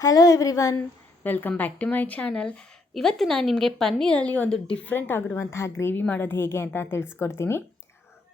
Hello everyone welcome back to my channel ಇವತ್ತು ನಾನು ನಿಮಗೆ ಪನ್ನೀರಲ್ಲಿ ಒಂದು ಡಿಫ್ರೆಂಟ್ ಆಗಿರುವಂತಹ ಗ್ರೇವಿ ಮಾಡೋದು ಹೇಗೆ ಅಂತ ತಿಳಿಸ್ಕೊಡ್ತೀನಿ.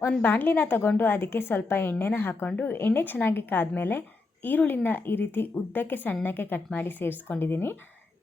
ಒಂದು ಬಾಣಲಿನ ತಗೊಂಡು ಅದಕ್ಕೆ ಸ್ವಲ್ಪ ಎಣ್ಣೆನ ಹಾಕ್ಕೊಂಡು ಎಣ್ಣೆ ಚೆನ್ನಾಗಿ ಕಾದ್ಮೇಲೆ ಈರುಳ್ಳಿನ ಈ ರೀತಿ ಉದ್ದಕ್ಕೆ ಸಣ್ಣಕ್ಕೆ ಕಟ್ ಮಾಡಿ ಸೇರಿಸ್ಕೊಂಡಿದ್ದೀನಿ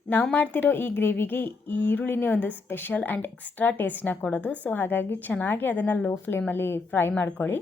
ನಾವು ಮಾಡ್ತಿರೋ ಈ ಗ್ರೇವಿಗೆ ಈ ಈರುಳ್ಳಿನೇ ಒಂದು ಸ್ಪೆಷಲ್ ಆ್ಯಂಡ್ ಎಕ್ಸ್ಟ್ರಾ ಟೇಸ್ಟ್ನ ಕೊಡೋದು. ಸೊ ಹಾಗಾಗಿ ಚೆನ್ನಾಗಿ ಅದನ್ನು ಲೋ ಫ್ಲೇಮಲ್ಲಿ ಫ್ರೈ ಮಾಡ್ಕೊಳ್ಳಿ.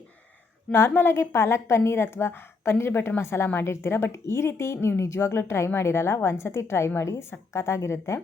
ನಾರ್ಮಲಾಗಿ ಪಾಲಕ್ ಪನ್ನೀರ್ ಅಥವಾ ಪನ್ನೀರ್ ಬಟರ್ ಮಸಾಲ ಮಾಡಿರ್ತೀರ, ಬಟ್ ಈ ರೀತಿ ನೀವು ನಿಜವಾಗ್ಲೂ ಟ್ರೈ ಮಾಡಿರಲ್ಲ ಒಂದು ಸತಿ ಟ್ರೈ ಮಾಡಿ, ಸಖತ್ತಾಗಿರುತ್ತೆ.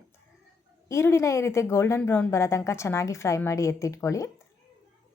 ಈರುಳ್ಳಿನ ಈ ರೀತಿ ಗೋಲ್ಡನ್ ಬ್ರೌನ್ ಬರೋ ತನಕ ಚೆನ್ನಾಗಿ ಫ್ರೈ ಮಾಡಿ ಎತ್ತಿಟ್ಕೊಳ್ಳಿ.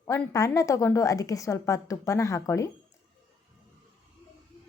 ಒಂದು ಪ್ಯಾನ್ನ ತೊಗೊಂಡು ಅದಕ್ಕೆ ಸ್ವಲ್ಪ ತುಪ್ಪನ ಹಾಕ್ಕೊಳ್ಳಿ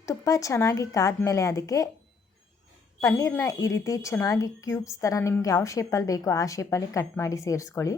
ತುಪ್ಪ ಚೆನ್ನಾಗಿ ಕಾದ್ಮೇಲೆ ಅದಕ್ಕೆ ಪನ್ನೀರ್ನ ಈ ರೀತಿ ಚೆನ್ನಾಗಿ ಕ್ಯೂಬ್ಸ್ ಥರ ನಿಮ್ಗೆ ಯಾವ ಶೇಪಲ್ಲಿ ಬೇಕೋ ಆ ಶೇಪಲ್ಲಿ ಕಟ್ ಮಾಡಿ ಸೇರಿಸ್ಕೊಳ್ಳಿ.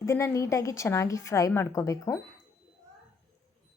ಇದನ್ನು ನೀಟಾಗಿ ಚೆನ್ನಾಗಿ ಫ್ರೈ ಮಾಡ್ಕೋಬೇಕು.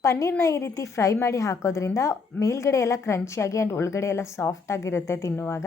ಪನ್ನೀರ್ನ ಈ ರೀತಿ ಫ್ರೈ ಮಾಡಿ ಹಾಕೋದ್ರಿಂದ ಮೇಲ್ಗಡೆ ಎಲ್ಲ ಕ್ರಂಚಿಯಾಗಿ ಆ್ಯಂಡ್ ಒಳಗಡೆ ಎಲ್ಲ ಸಾಫ್ಟಾಗಿರುತ್ತೆ ತಿನ್ನುವಾಗ.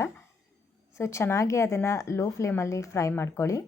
ಸೊ ಚೆನ್ನಾಗಿ ಅದನ್ನು ಲೋ ಫ್ಲೇಮಲ್ಲಿ ಫ್ರೈ ಮಾಡ್ಕೊಳ್ಳಿ.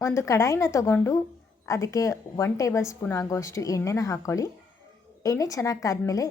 ಒಂದು ಕಡಾಯಿನ ತಗೊಂಡು ಅದಕ್ಕೆ ಒನ್ ಟೇಬಲ್ ಸ್ಪೂನ್ ಆಗೋಷ್ಟು ಎಣ್ಣೆನ ಹಾಕ್ಕೊಳ್ಳಿ ಎಣ್ಣೆ ಚೆನ್ನಾಗಿ ಕಾದ್ಮೇಲೆ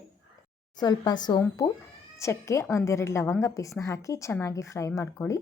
ಸ್ವಲ್ಪ ಸೋಂಪು, ಚಕ್ಕೆ, ಒಂದೆರಡು ಲವಂಗ ಪೀಸ್ನ ಹಾಕಿ ಚೆನ್ನಾಗಿ ಫ್ರೈ ಮಾಡ್ಕೊಳ್ಳಿ.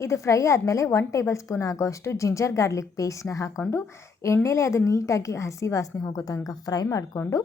ಇದು ಫ್ರೈ ಆದಮೇಲೆ ಒನ್ ಟೇಬಲ್ ಸ್ಪೂನ್ ಆಗೋಷ್ಟು ಜಿಂಜರ್ ಗಾರ್ಲಿಕ್ ಪೇಸ್ಟ್ನ ಹಾಕ್ಕೊಂಡು ಎಣ್ಣೆಲೆ ಅದು ನೀಟಾಗಿ ಹಸಿ ವಾಸನೆ ಹೋಗೋ ತನಕ ಫ್ರೈ ಮಾಡಿಕೊಂಡು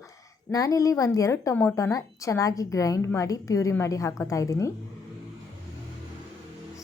ನಾನಿಲ್ಲಿ ಒಂದು ಎರಡು ಟೊಮೊಟೊನ ಚೆನ್ನಾಗಿ ಗ್ರೈಂಡ್ ಮಾಡಿ ಪ್ಯೂರಿ ಮಾಡಿ ಹಾಕೋತಾ ಇದ್ದೀನಿ.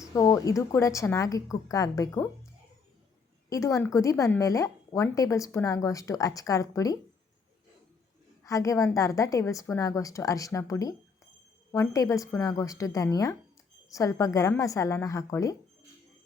ಸೊ ಇದು ಕೂಡ ಚೆನ್ನಾಗಿ ಕುಕ್ ಆಗಬೇಕು. ಇದು ಒಂದು ಕುದಿ ಬಂದಮೇಲೆ ಒನ್ ಟೇಬಲ್ ಸ್ಪೂನ್ ಆಗುವಷ್ಟು ಅಚ್ಕಾರದ ಪುಡಿ, ಹಾಗೆ ಒಂದು ಅರ್ಧ ಟೇಬಲ್ ಸ್ಪೂನ್ ಆಗುವಷ್ಟು ಅರಿಶಿನ ಪುಡಿ ಒನ್ ಟೇಬಲ್ ಸ್ಪೂನ್ ಆಗುವಷ್ಟು ಧನಿಯಾ ಸ್ವಲ್ಪ ಗರಂ ಮಸಾಲಾನ ಹಾಕ್ಕೊಳ್ಳಿ.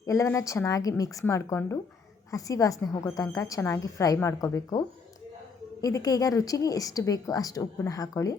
ಎಲ್ಲವನ್ನು ಚೆನ್ನಾಗಿ ಮಿಕ್ಸ್ ಮಾಡಿಕೊಂಡು ಹಸಿ ವಾಸನೆ ಹೋಗೋ ತನಕ ಚೆನ್ನಾಗಿ ಫ್ರೈ ಮಾಡ್ಕೋಬೇಕು. ಇದಕ್ಕೆ ಈಗ ರುಚಿಗೆ ಎಷ್ಟು ಬೇಕು ಅಷ್ಟು ಉಪ್ಪನ್ನ ಹಾಕ್ಕೊಳ್ಳಿ.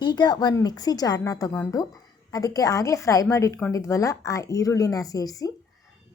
ಈಗ ಒಂದು ಮಿಕ್ಸಿ ಜಾರ್ನ ತಗೊಂಡು ಅದಕ್ಕೆ ಆಗಲೇ ಫ್ರೈ ಮಾಡಿ ಇಟ್ಕೊಂಡಿದ್ವಲ್ಲ, ಆ ಈರುಳ್ಳಿನ ಸೇರಿಸಿ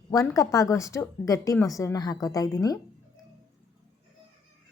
ಒಂದು ಕಪ್ ಆಗೋಷ್ಟು ಗಟ್ಟಿ ಮೊಸರನ್ನ ಹಾಕೋತಾ ಇದ್ದೀನಿ.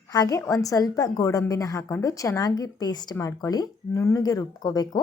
ಹಾಗೆ ಒಂದು ಸ್ವಲ್ಪ ಗೋಡಂಬಿನ ಹಾಕ್ಕೊಂಡು ಚೆನ್ನಾಗಿ ಪೇಸ್ಟ್ ಮಾಡ್ಕೊಳ್ಳಿ. ನುಣ್ಣಗೆ ರುಬ್ಕೋಬೇಕು.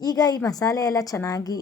ಈಗ ಈ ಮಸಾಲೆ ಎಲ್ಲ ಚೆನ್ನಾಗಿ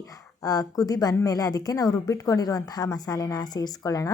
ಕುದಿ ಬಂದ ಮೇಲೆ ಅದಕ್ಕೆ ನಾವು ರುಬ್ಬಿಟ್ಕೊಂಡಿರುವಂತಹ ಮಸಾಲೆನ ಸೇರಿಸ್ಕೊಳ್ಳೋಣ.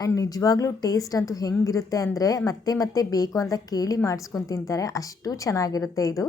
ಆ್ಯಂಡ್ ನಿಜವಾಗ್ಲೂ ಟೇಸ್ಟ್ ಅಂತೂ ಹೆಂಗಿರುತ್ತೆ ಅಂದರೆ ಮತ್ತೆ ಮತ್ತೆ ಬೇಕು ಅಂತ ಕೇಳಿ ಮಾಡಿಸ್ಕೊಂಡು ತಿಂತಾರೆ. ಅಷ್ಟು ಚೆನ್ನಾಗಿರುತ್ತೆ ಇದು.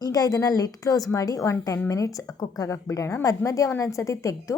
ಈಗ ಇದನ್ನು ಲಿಟ್ ಕ್ಲೋಸ್ ಮಾಡಿ ಒಂದು ಟೆನ್ ಮಿನಿಟ್ಸ್ ಕುಕ್ ಆಗಕ್ಕೆ ಬಿಡೋಣ. ಮಧ್ಯ ಮಧ್ಯ ಒಂದೊಂದು ಸತಿ ತೆಗೆದು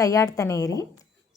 ಕೈಯಾಡ್ತಾನೆ ಇರಿ.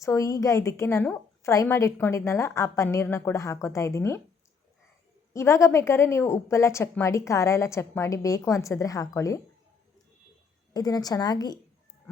ಸೊ ಈಗ ಇದಕ್ಕೆ ನಾನು ಫ್ರೈ ಮಾಡಿ ಇಟ್ಕೊಂಡಿದ್ನಲ್ಲ ಆ ಪನ್ನೀರನ್ನ ಕೂಡ ಹಾಕೋತಾ ಇದ್ದೀನಿ. ಇವಾಗ ಬೇಕಾದ್ರೆ ನೀವು ಉಪ್ಪೆಲ್ಲ ಚೆಕ್ ಮಾಡಿ, ಖಾರ ಎಲ್ಲ ಚೆಕ್ ಮಾಡಿ ಬೇಕು ಅನಿಸಿದ್ರೆ ಹಾಕ್ಕೊಳ್ಳಿ ಇದನ್ನು ಚೆನ್ನಾಗಿ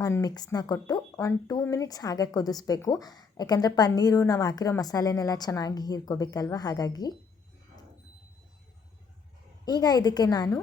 ಒಂದು ಮಿಕ್ಸ್ನ ಕೊಟ್ಟು ಒಂದು ಟೂ ಮಿನಿಟ್ಸ್ ಹಾಗೆ ಕುದಿಸ್ಬೇಕು. ಯಾಕಂದರೆ ಪನ್ನೀರು ನಾವು ಹಾಕಿರೋ ಮಸಾಲೆನೆಲ್ಲ ಚೆನ್ನಾಗಿ ಹೀರ್ಕೋಬೇಕಲ್ವ ಹಾಗಾಗಿ. ಈಗ ಇದಕ್ಕೆ ನಾನು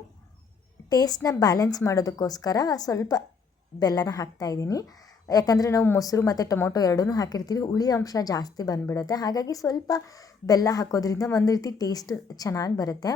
ಟೇಸ್ಟ್ನ ಬ್ಯಾಲೆನ್ಸ್ ಮಾಡೋದಕ್ಕೋಸ್ಕರ ಸ್ವಲ್ಪ ಬೆಲ್ಲನ ಹಾಕ್ತಾಯಿದ್ದೀನಿ ಯಾಕಂದರೆ ನಾವು ಮೊಸರು ಮತ್ತು ಟೊಮೊಟೊ ಎರಡೂ ಹಾಕಿರ್ತೀವಿ, ಹುಳಿ ಅಂಶ ಜಾಸ್ತಿ ಬಂದುಬಿಡುತ್ತೆ. ಹಾಗಾಗಿ ಸ್ವಲ್ಪ ಬೆಲ್ಲ ಹಾಕೋದ್ರಿಂದ ಒಂದು ರೀತಿ ಟೇಸ್ಟ್ ಚೆನ್ನಾಗಿ ಬರುತ್ತೆ.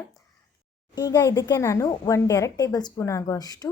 ಈಗ ಇದಕ್ಕೆ ನಾನು ಒಂದೆರಡು ಟೇಬಲ್ ಸ್ಪೂನ್ ಆಗೋಷ್ಟು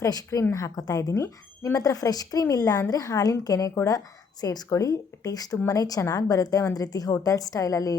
ಫ್ರೆಶ್ ಕ್ರೀಮ್ನ ಹಾಕೋತಾ ಇದ್ದೀನಿ. ನಿಮ್ಮ ಹತ್ರ ಫ್ರೆಶ್ ಕ್ರೀಮ್ ಇಲ್ಲ ಅಂದರೆ ಹಾಲಿನ ಕೆನೆ ಕೂಡ ಸೇರಿಸ್ಕೊಳ್ಳಿ. ಟೇಸ್ಟ್ ತುಂಬಾ ಚೆನ್ನಾಗಿ ಬರುತ್ತೆ, ಒಂದು ರೀತಿ ಹೋಟೆಲ್ ಸ್ಟೈಲಲ್ಲಿ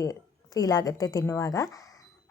ಫೀಲ್ ಆಗುತ್ತೆ ತಿನ್ನುವಾಗ.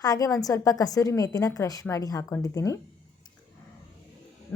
ಹಾಗೆ ಒಂದು ಸ್ವಲ್ಪ ಕಸೂರಿ ಮೇಥಿನ ಕ್ರಷ್ ಮಾಡಿ ಹಾಕ್ಕೊಂಡಿದ್ದೀನಿ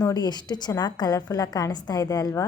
ನೋಡಿ ಎಷ್ಟು ಚೆನ್ನಾಗಿ ಕಲರ್ಫುಲ್ಲಾಗಿ ಕಾಣಿಸ್ತಾ ಇದೆ ಅಲ್ವಾ?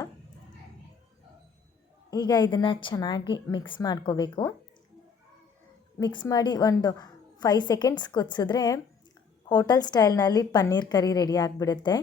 ಈಗ ಇದನ್ನು ಚೆನ್ನಾಗಿ ಮಿಕ್ಸ್ ಮಾಡ್ಕೋಬೇಕು. ಮಿಕ್ಸ್ ಮಾಡಿ ಒಂದು ಫೈವ್ ಸೆಕೆಂಡ್ಸ್ ಕುದಿಸಿದ್ರೆ ಹೋಟೆಲ್ ಸ್ಟೈಲ್ನಲ್ಲಿ ಪನ್ನೀರ್ ಕರಿ ರೆಡಿ ಆಗಿಬಿಡುತ್ತೆ.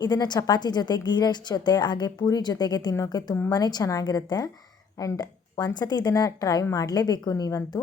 ಇದನ್ನು ಚಪಾತಿ ಜೊತೆ, ಗೀ ರೈಸ್ ಜೊತೆ, ಹಾಗೆ ಪೂರಿ ಜೊತೆಗೆ ತಿನ್ನೋಕ್ಕೆ ತುಂಬಾ ಚೆನ್ನಾಗಿರುತ್ತೆ. ಆ್ಯಂಡ್ ಒಂದು ಸತಿ ಇದನ್ನು ಟ್ರೈ ಮಾಡಲೇಬೇಕು ನೀವಂತೂ.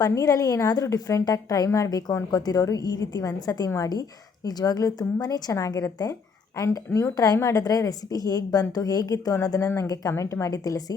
ಪನ್ನೀರಲ್ಲಿ ಏನಾದರೂ ಡಿಫ್ರೆಂಟಾಗಿ ಟ್ರೈ ಮಾಡಬೇಕು ಅನ್ಕೋತಿರೋರು ಈ ರೀತಿ ಒಂದು ಸತಿ ಮಾಡಿ ನಿಜವಾಗ್ಲೂ ತುಂಬಾ ಚೆನ್ನಾಗಿರುತ್ತೆ. ಆ್ಯಂಡ್ ನೀವು ಟ್ರೈ ಮಾಡಿದ್ರೆ ರೆಸಿಪಿ ಹೇಗೆ ಬಂತು, ಹೇಗಿತ್ತು ಅನ್ನೋದನ್ನು ನನಗೆ ಕಮೆಂಟ್ ಮಾಡಿ ತಿಳಿಸಿ.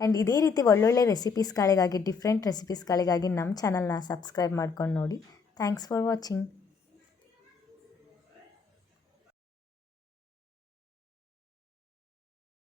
ಆ್ಯಂಡ್ ಇದೇ ರೀತಿ ಒಳ್ಳೊಳ್ಳೆ ರೆಸಿಪೀಸ್ಗಳಿಗಾಗಿ, ಡಿಫ್ರೆಂಟ್ ರೆಸಿಪೀಸ್ಗಳಿಗಾಗಿ ನಮ್ಮ ಚಾನಲ್ನ ಸಬ್ಸ್ಕ್ರೈಬ್ ಮಾಡ್ಕೊಂಡು ನೋಡಿ. Thanks for watching.